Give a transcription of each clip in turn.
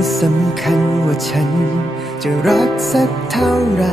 ่สำคัญว่าฉัน จะรักสักเท่าไร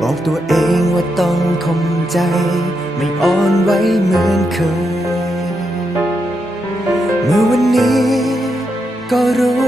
บอกตัวเองว่าต้องคมใจ ไม่อ่อนไหวเหมือนเคย เมื่อวันนี้ก็รู้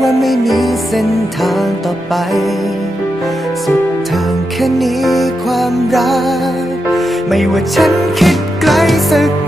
ว่าไม่มีเส้นทางต่อไป สุดทางแค่นี้ความรัก ไม่ว่าฉันคิดไกลสัก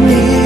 ำไ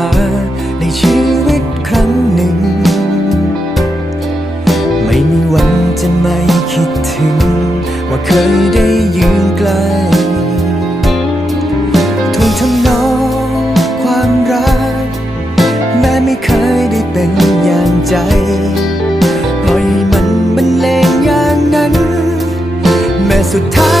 สุดท้าย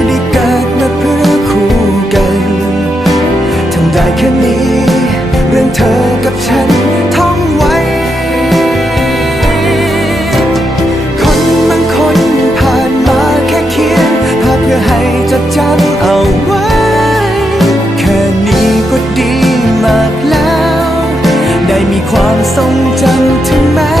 ความทรงจำถึงแม้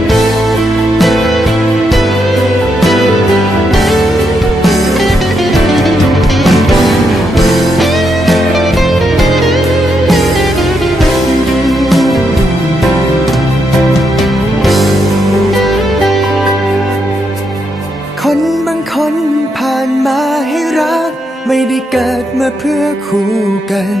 ไม่ได้เกิดมาเพื่อคู่กัน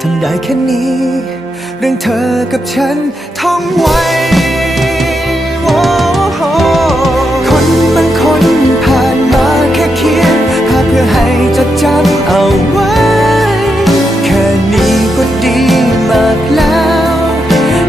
ทำได้แค่นี้ เรื่องเธอกับฉันท่องไว้คนบางคนผ่านมาแค่เขียนภาพเพื่อให้จดจำเอาไว้ แค่นี้ก็ดีมากแล้ว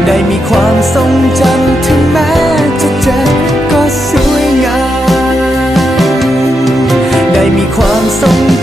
ได้มีความทรงจำ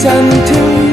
จันทร์ถึง